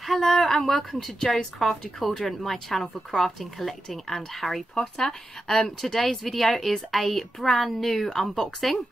Hello and welcome to Jo's Crafty Cauldron, my channel for crafting, collecting and Harry Potter. Um, today's video is a brand new unboxing.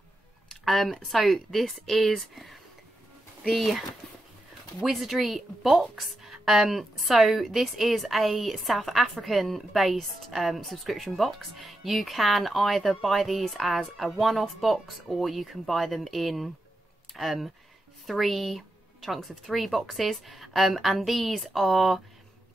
Um, so this is the Wizardry box. Um, so this is a South African based um, subscription box. You can either buy these as a one-off box or you can buy them in um, three chunks of three boxes. Um, and these are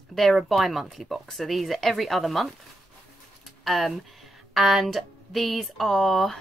they're a bi-monthly box. So these are every other month. Um, and these are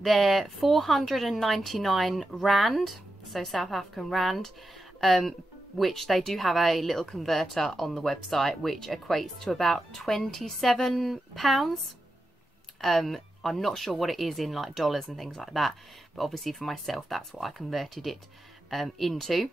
they're 499 rand so South African rand um, which they do have a little converter on the website which equates to about 27 pounds. Um, I'm not sure what it is in like dollars and things like that but obviously for myself that's what I converted it um, into.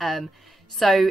Um, so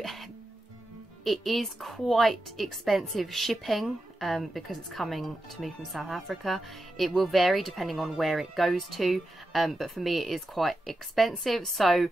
it is quite expensive shipping um, because it's coming to me from South Africa. It will vary depending on where it goes to, um, but for me it is quite expensive. So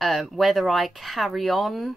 um, whether I carry on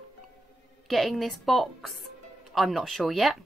getting this box, I'm not sure yet.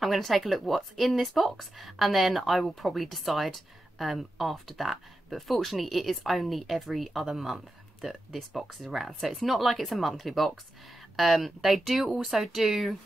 I'm going to take a look what's in this box and then I will probably decide um, after that. But fortunately it is only every other month that this box is around. So it's not like it's a monthly box. Um, they do also do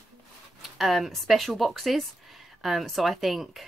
um, special boxes. Um, so I think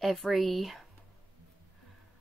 every,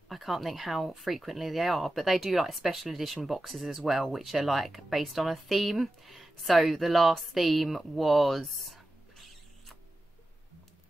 I can't think how frequently they are, but they do like special edition boxes as well, which are like based on a theme. So the last theme was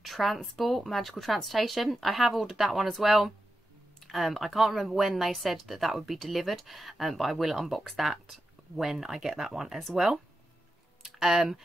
transport, magical transportation. I have ordered that one as well. Um, I can't remember when they said that that would be delivered, um, but I will unbox that when I get that one as well. Um,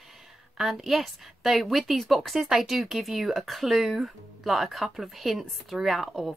and yes, they with these boxes, they do give you a clue, like a couple of hints throughout, or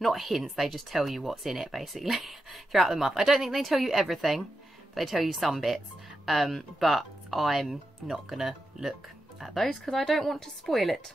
not hints, they just tell you what's in it basically throughout the month. I don't think they tell you everything, they tell you some bits, um, but I'm not going to look at those because I don't want to spoil it.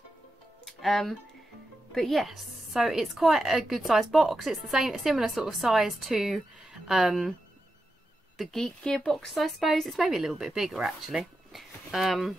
Um, but yes, so it's quite a good size box. It's the same, similar sort of size to um, the Geek Gear box, I suppose. It's maybe a little bit bigger actually. Um,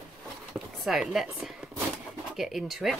so let's get into it.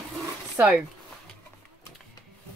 So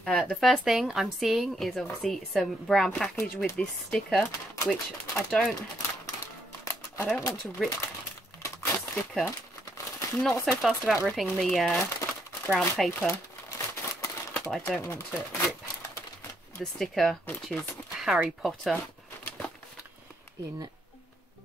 uh, the first thing I'm seeing is obviously some brown package with this sticker, which I don't, I don't want to rip the sticker. Not so fussed about ripping the uh, brown paper but I don't want to rip the sticker which is Harry Potter in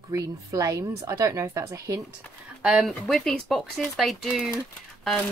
green flames. I don't know if that's a hint. Um, with these boxes they do um,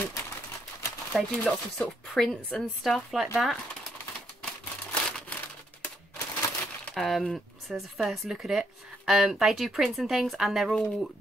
they do lots of sort of prints and stuff like that. Um, so there's a first look at it. Um, they do prints and things and they're all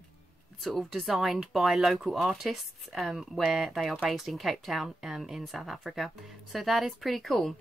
sort of designed by local artists um, where they are based in Cape Town um, in South Africa. So that is pretty cool.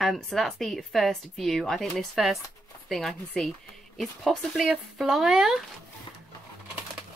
Um, so that's the first view. I think this first thing I can see is possibly a flyer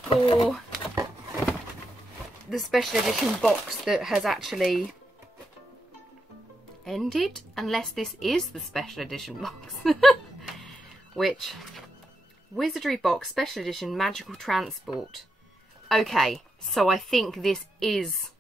for the special edition box that has actually ended, unless this is the special edition box, which Wizardry Box Special Edition Magical Transport. Okay, so I think this is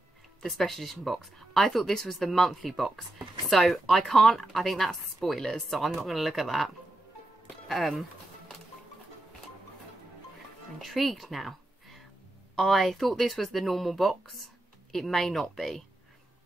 the Special Edition box. I thought this was the monthly box. So I can't, I think that's spoilers, so I'm not going to look at that. Um, I'm intrigued now. I thought this was the normal box. It may not be.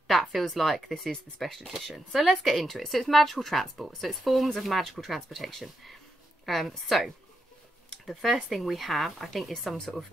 That feels like this is the special edition. So let's get into it. So it's magical transport. So it's forms of magical transportation. Um, so the first thing we have, I think, is some sort of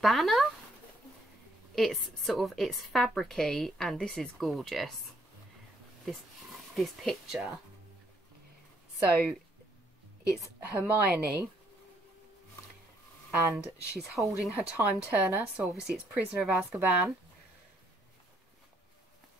banner. It's sort of, it's fabricy and this is gorgeous. This, this picture. So it's Hermione and she's holding her time turner. So obviously it's Prisoner of Azkaban.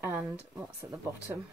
And what's at the bottom?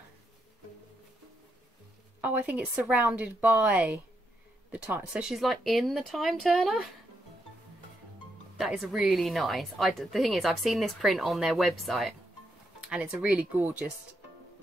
Oh, I think it's surrounded by the time. So she's like in the time turner. That is really nice. I, the thing is, I've seen this print on their website and it's a really gorgeous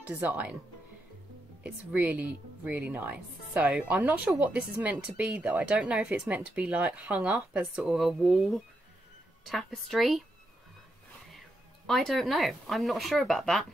design. It's really, really nice. So I'm not sure what this is meant to be though. I don't know if it's meant to be like hung up as sort of a wall tapestry. I don't know. I'm not sure about that.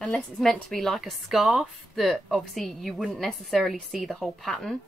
Unless it's meant to be like a scarf that obviously you wouldn't necessarily see the whole pattern.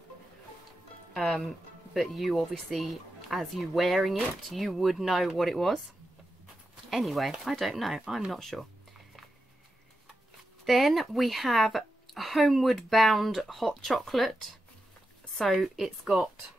Um, but you obviously, as you wearing it, you would know what it was. Anyway, I don't know. I'm not sure. Then we have homeward bound hot chocolate. So it's got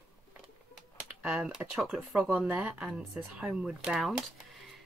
um, a chocolate frog on there and it says homeward bound.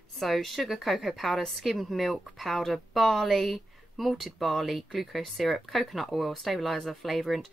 So sugar, cocoa powder, skimmed milk powder, barley, malted barley, glucose syrup, coconut oil, stabilizer, flavorant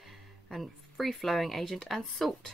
and free flowing agent and salt.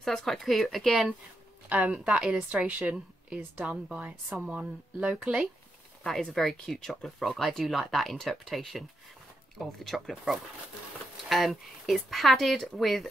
So that's quite cute. Again, um, that illustration is done by someone locally. That is a very cute chocolate frog. I do like that interpretation of the chocolate frog. Um, it's padded with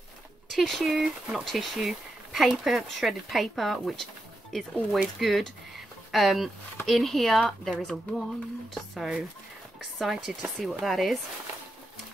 tissue, not tissue, paper, shredded paper, which is always good. Um, in here there is a wand, so excited to see what that is.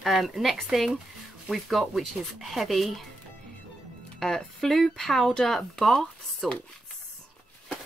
Um, next thing we've got, which is heavy, uh, Floo powder bath salts.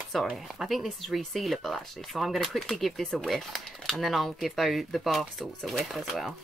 Sorry, I think this is resealable actually, so I'm going to quickly give this a whiff and then I'll give those, the bath salts a whiff as well.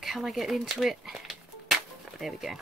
Can I get into it? There we go.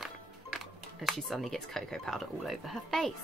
As she suddenly gets cocoa powder all over her face.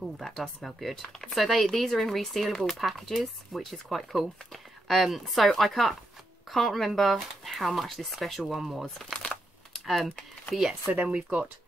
Oh, that does smell good. So they these are in resealable packages, which is quite cool. Um, so I can't can't remember how much this special one was. Um, but yeah, so then we've got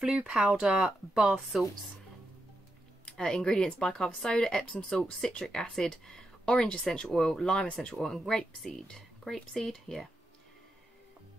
Floo powder, bath salts, uh, ingredients bicarb soda, Epsom salt, citric acid, orange essential oil, lime essential oil, and grapeseed. Grapeseed, yeah.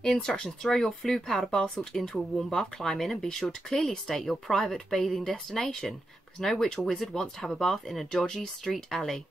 Instructions. Throw your Floo powder bath salt into a warm bath, climb in and be sure to clearly state your private bathing destination because no witch or wizard wants to have a bath in a dodgy street alley.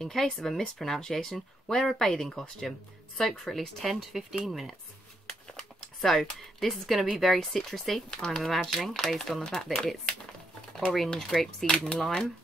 In case of a mispronunciation, wear a bathing costume. Soak for at least 10 to 15 minutes. So this is going to be very citrusy, I'm imagining, based on the fact that it's orange, grapeseed and lime.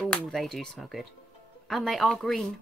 Oh, they do smell good. And they are green.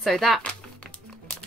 So that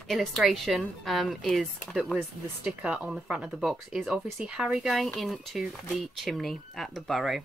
illustration um, is that was the sticker on the front of the box is obviously Harry going into the chimney at the burrow.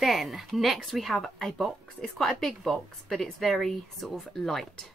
Then next we have a box. It's quite a big box but it's very sort of light.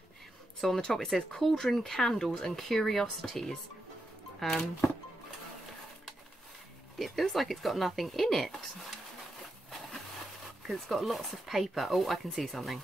So on the top it says cauldron candles and curiosities. Um, it feels like it's got nothing in it because it's got lots of paper. Oh, I can see something.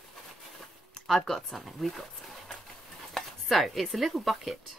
I've got something. We've got something. So, it's a little bucket.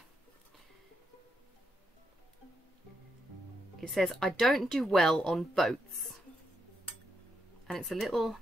It says, I don't do well on boats. And it's a little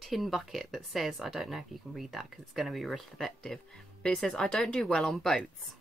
tin bucket that says, I don't know if you can read that because it's going to be reflective, but it says, I don't do well on boats.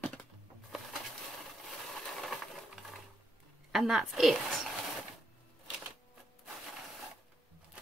And that's it.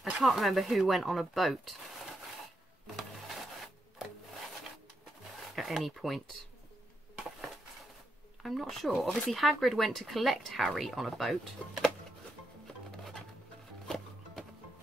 I can't remember who went on a boat at any point. I'm not sure. Obviously Hagrid went to collect Harry on a boat.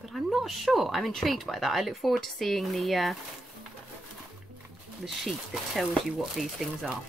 But I'm not sure. I'm intrigued by that. I look forward to seeing the uh, the sheet that tells you what these things are.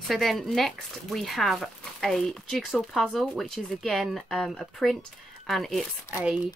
So then next we have a jigsaw puzzle, which is again um, a print and it's a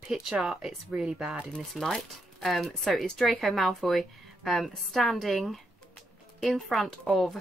picture. It's really bad in this light. Um, so it's Draco Malfoy um, standing in front of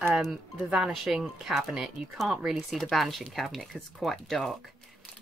um, the vanishing cabinet. You can't really see the vanishing cabinet because it's quite dark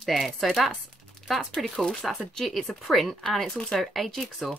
there. So that's that's pretty cool. So that's a it's a print and it's also a jigsaw.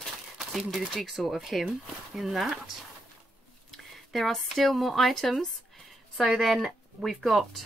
So you can do the jigsaw of him in that. There are still more items. So then we've got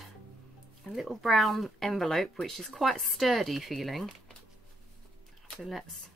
a little brown envelope which is quite sturdy feeling. So let's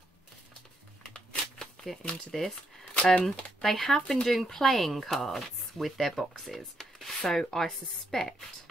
get into this. Um, they have been doing playing cards with their boxes. So I suspect...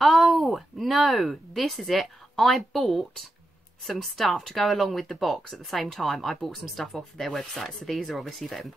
Oh, no, this is it. I bought some stuff to go along with the box at the same time. I bought some stuff off of their website. So these are obviously them.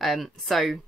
Um, so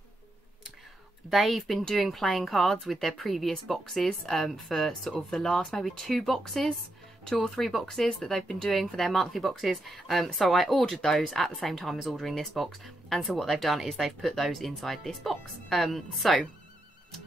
they've been doing playing cards with their previous boxes um, for sort of the last maybe two boxes. two or three boxes that they've been doing for their monthly boxes. Um, so I ordered those at the same time as ordering this box. And so what they've done is they've put those inside this box. Um, so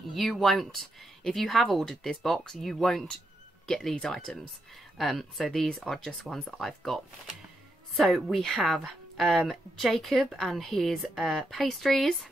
you won't, if you have ordered this box, you won't get these items. Um, so these are just ones that I've got. So we have um, Jacob and his uh, pastries.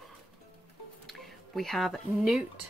We have Newt.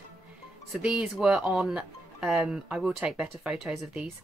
So these were on, um, I will take better photos of these.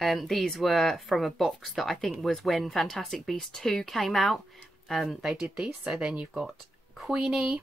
Um, these were from a box that I think was when Fantastic Beasts 2 came out. Um, they did these. So then you've got Queenie.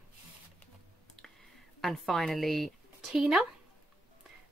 And finally Tina.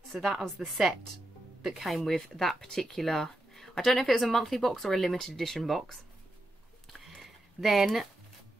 So that was the set that came with that particular... I don't know if it was a monthly box or a limited edition box. Then,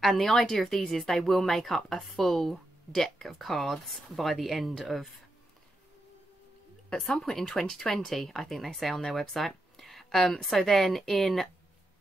and the idea of these is they will make up a full deck of cards by the end of at some point in 2020 I think they say on their website um, so then in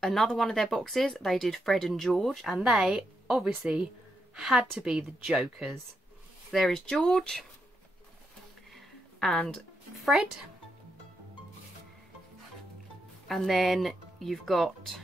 another one of their boxes they did Fred and George and they obviously had to be the jokers there is George and Fred and then you've got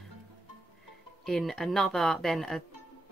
in another then a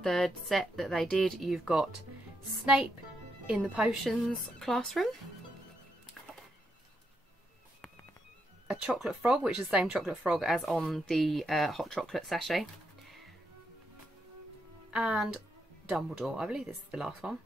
third set that they did you've got Snape in the potions classroom. A chocolate frog, which is the same chocolate frog as on the uh, hot chocolate sachet. And Dumbledore. I believe this is the last one.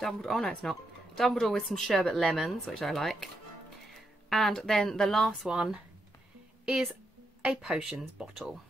Dumbledore. Oh, no, it's not. Dumbledore with some sherbet lemons, which I like. And then the last one is a potions bottle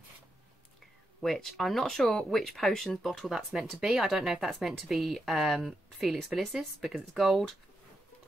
which I'm not sure which potions bottle that's meant to be. I don't know if that's meant to be um, Felix Felicis because it's gold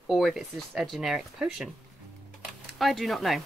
or if it's just a generic potion. I do not know.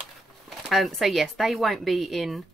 Um, so yes, they won't be in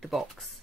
the box.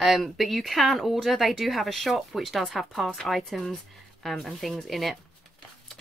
Um, but you can order. They do have a shop which does have past items um, and things in it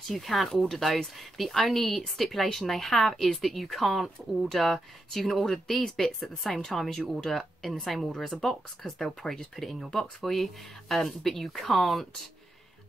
so you can order those. The only stipulation they have is that you can't order, so you can order these bits at the same time as you order in the same order as a box because they'll probably just put it in your box for you, um, but you can't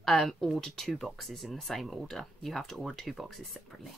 um, order two boxes in the same order. You have to order two boxes separately.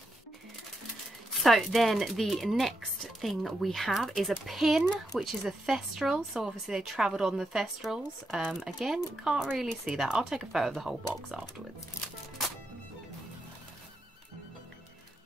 So then the next thing we have is a pin, which is a Thestral. So obviously they travelled on the Thestrals. Um, again, can't really see that. I'll take a photo of the whole box afterwards.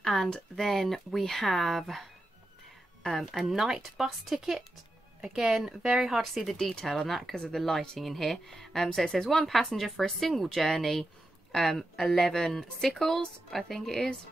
And then we have um, a Knight Bus ticket. Again very hard to see the detail on that because of the lighting in here. Um, so it says one passenger for a single journey um, 11 sickles I think it is.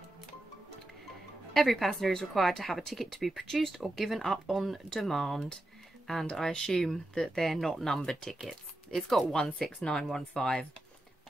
Every passenger is required to have a ticket to be produced or given up on demand. And I assume that they're not numbered tickets. It's got 16915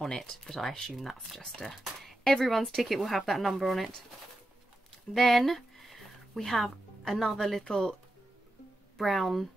on it but I assume that's just a everyone's ticket will have that number on it then we have another little brown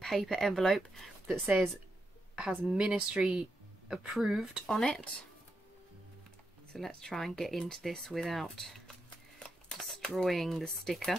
paper envelope that says has ministry approved on it. So let's try and get into this without destroying the sticker.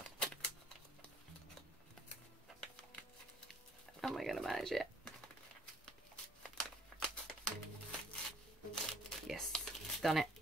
How Am I going to manage it? Yes, done it.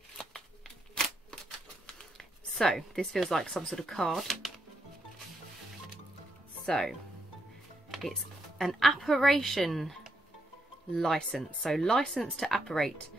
So this feels like some sort of card. So it's an apparition license. So license to apparate.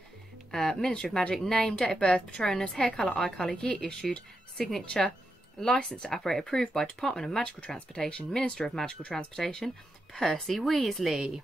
Uh, Ministry of Magic, name, date of birth, Patronus, hair colour, eye colour, year issued, signature, license to apparate approved by Department of Magical Transportation, Minister of Magical Transportation, Percy Weasley.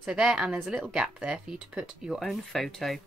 So there, and there's a little gap there for you to put your own photo.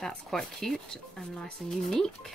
That's quite cute and nice and unique.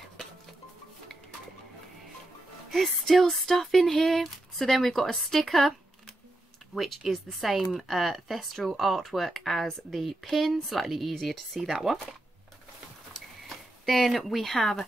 There's still stuff in here. So then we've got a sticker, which is the same uh, Thestral artwork as the pin. Slightly easier to see that one. Then we have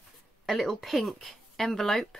a little pink envelope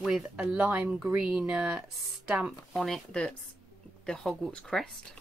with a lime green uh, stamp on it that's the Hogwarts crest.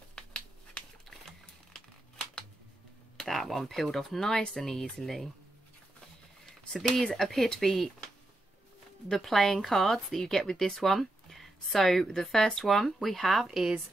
That one peeled off nice and easily. So these appear to be the playing cards that you get with this one. So the first one we have is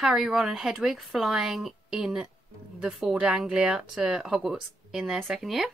Harry, Ron and Hedwig flying in the Ford Anglia to Hogwarts in their second year.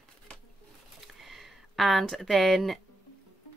And then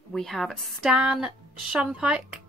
we have Stan Shunpike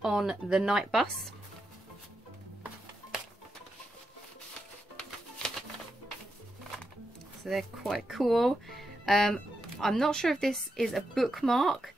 on the Knight Bus. They're quite cool. Um, I'm not sure if this is a bookmark,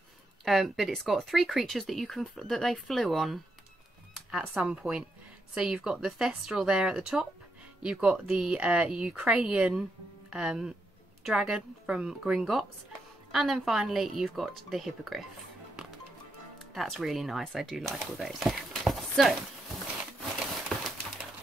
um, but it's got three creatures that you can that they flew on at some point. So you've got the Thestral there at the top. You've got the uh, Ukrainian um, dragon from Gringotts. And then finally, you've got the Hippogriff. That's really nice. I do like all those. So,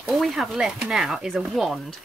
all we have left now is a wand.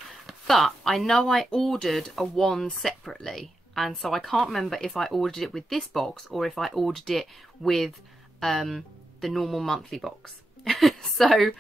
But I know I ordered a wand separately. And so I can't remember if I ordered it with this box or if I ordered it with um, the normal monthly box. so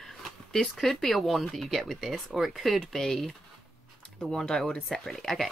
this could be a wand that you get with this or it could be the wand I ordered separately. Okay,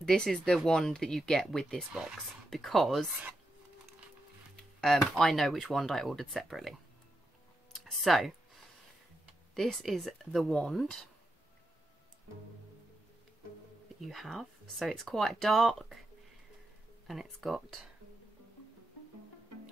this is the wand that you get with this box because um, I know which wand I ordered separately. So, this is the wand that you have. So it's quite dark and it's got,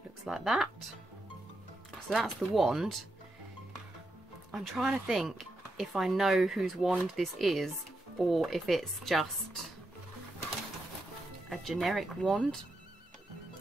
looks like that. So that's the wand. I'm trying to think if I know whose wand this is or if it's just a generic wand.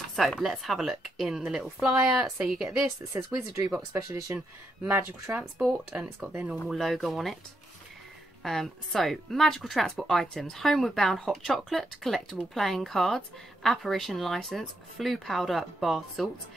So let's have a look in the little flyer. So you get this that says Wizardry Box Special Edition Magical Transport and it's got their normal logo on it. Um, so, magical transport items, homeward bound hot chocolate, collectible playing cards, apparition license, Floo powder, bath salts,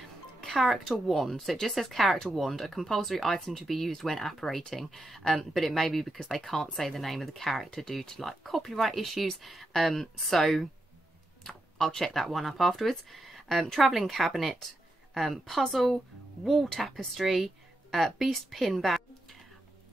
character wand. So it just says character wand, a compulsory item to be used when apparating. Um, but it may be because they can't say the name of the character due to like copyright issues. Um, so I'll check that one up afterwards. Um, travelling cabinet, um, puzzle, wall tapestry, uh, beast pin bag.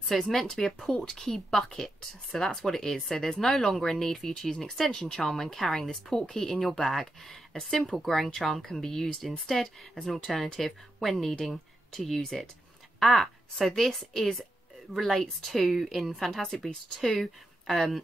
So it's meant to be a Portkey bucket. So that's what it is. So there's no longer a need for you to use an extension charm when carrying this Portkey in your bag. A simple growing charm can be used instead as an alternative when needing to use it. Ah, so this is relates to in Fantastic Beasts 2 um,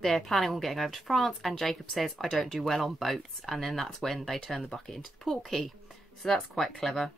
they're planning on getting over to France and Jacob says I don't do well on boats and then that's when they turn the bucket into the Portkey. So that's quite clever.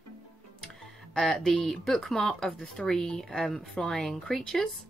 Uh, the bookmark of the three um, flying creatures,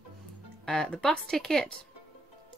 uh, the bus ticket,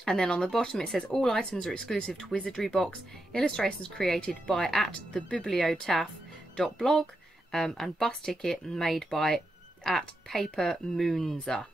and then on the bottom it says all items are exclusive to Wizardry Box, illustrations created by at the bibliotaph.blog, um, and bus ticket made by at Paper Moonza.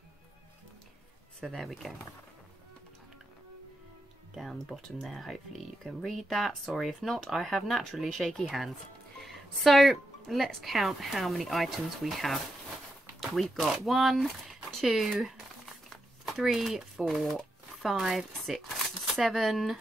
So there we go down the bottom there. Hopefully you can read that. Sorry if not, I have naturally shaky hands. So let's count how many items we have. We've got one, two, three, four, five, six, seven.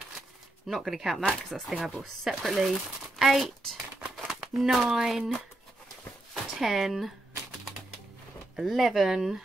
not going to count that because that's the thing I bought separately. Eight, nine, ten, eleven,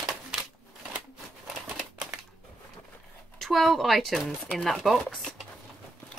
twelve items in that box,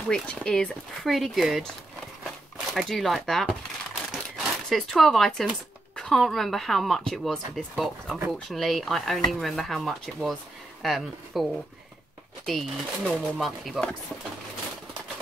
which is pretty good. I do like that. So it's 12 items. Can't remember how much it was for this box, unfortunately. I only remember how much it was um, for the normal monthly box.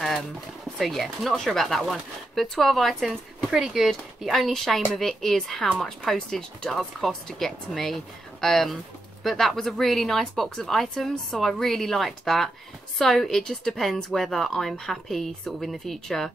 Um, so yeah, not sure about that one. But 12 items, pretty good. The only shame of it is how much postage does cost to get to me. Um, but that was a really nice box of items so I really liked that so it just depends whether I'm happy sort of in the future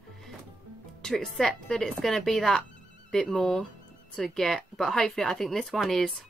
to accept that it's going to be that bit more to get but hopefully I think this one is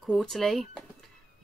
quarterly.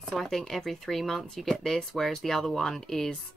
So I think every three months you get this whereas the other one is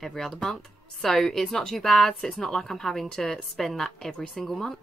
every other month. So it's not too bad. So it's not like I'm having to spend that every single month.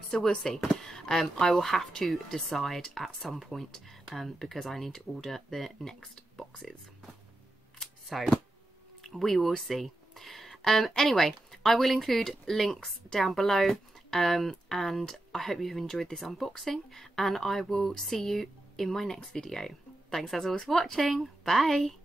So we'll see. Um, I will have to decide at some point um, because I need to order the next boxes. So we will see. Um, anyway, I will include links down below um, and I hope you've enjoyed this unboxing and I will see you in my next video. Thanks as always for watching. Bye!